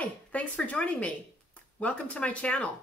Hi, thanks for joining me. Welcome to my channel.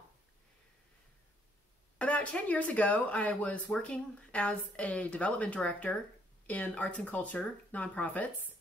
About 10 years ago, I was working as a development director in arts and culture nonprofits,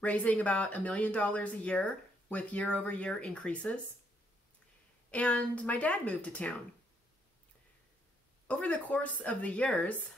raising about a million dollars a year with year over year increases. And my dad moved to town. Over the course of the years,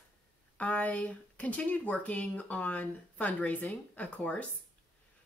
I continued working on fundraising, of course,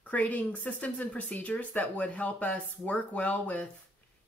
creating systems and procedures that would help us work well with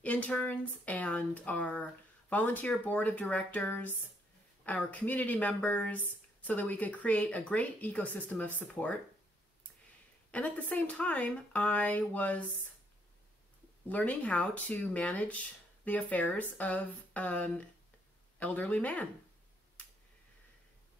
interns and our volunteer board of directors, our community members, so that we could create a great ecosystem of support. And at the same time, I was learning how to manage the affairs of an elderly man.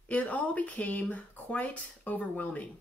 It all became quite overwhelming.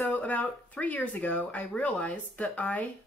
So about three years ago, I realized that I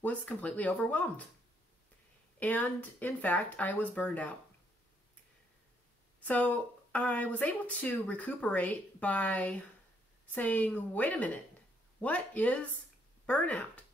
was completely overwhelmed. And in fact, I was burned out. So I was able to recuperate by saying, wait a minute, what is burnout?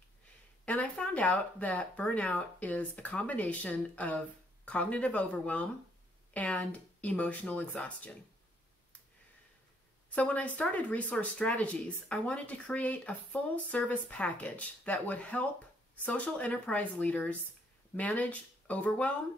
And I found out that burnout is a combination of cognitive overwhelm and emotional exhaustion. So when I started Resource Strategies, I wanted to create a full service package that would help social enterprise leaders manage overwhelm,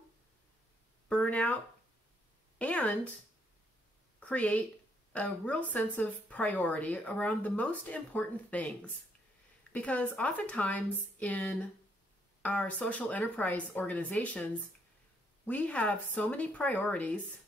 burnout, and create a real sense of priority around the most important things. Because oftentimes in our social enterprise organizations, we have so many priorities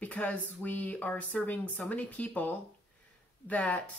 because we are serving so many people that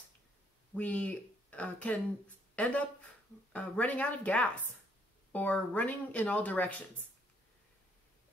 we uh, can end up uh, running out of gas or running in all directions.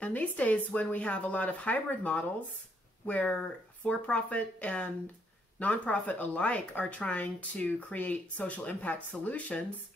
And these days, when we have a lot of hybrid models where for-profit and nonprofit alike are trying to create social impact solutions,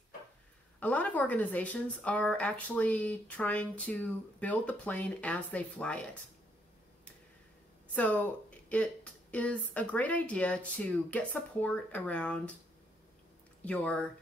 a lot of organizations are actually trying to build the plane as they fly it. So it is a great idea to get support around your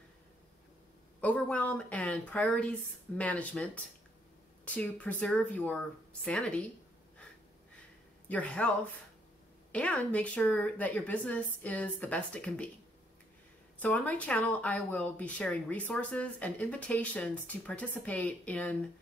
overwhelm and priorities management to preserve your sanity, your health, and make sure that your business is the best it can be. So on my channel, I will be sharing resources and invitations to participate in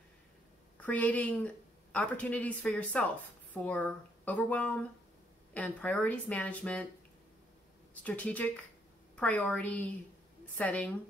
creating opportunities for yourself for overwhelm and priorities management, strategic priority setting,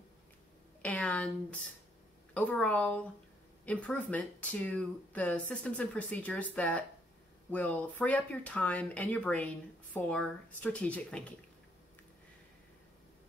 and overall improvement to the systems and procedures that will free up your time and your brain for strategic thinking.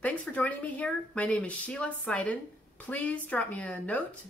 Thanks for joining me here. My name is Sheila Siden. Please drop me a note,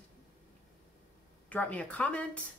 drop me a comment,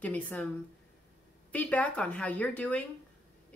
give me some feedback on how you're doing.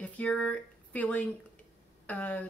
If you're feeling uh,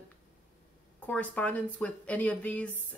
correspondence with any of these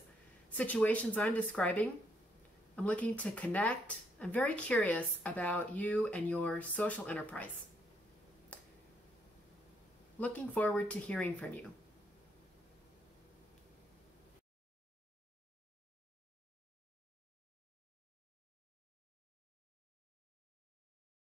situations I'm describing, I'm looking to connect. I'm very curious about you and your social enterprise. Looking forward to hearing from you.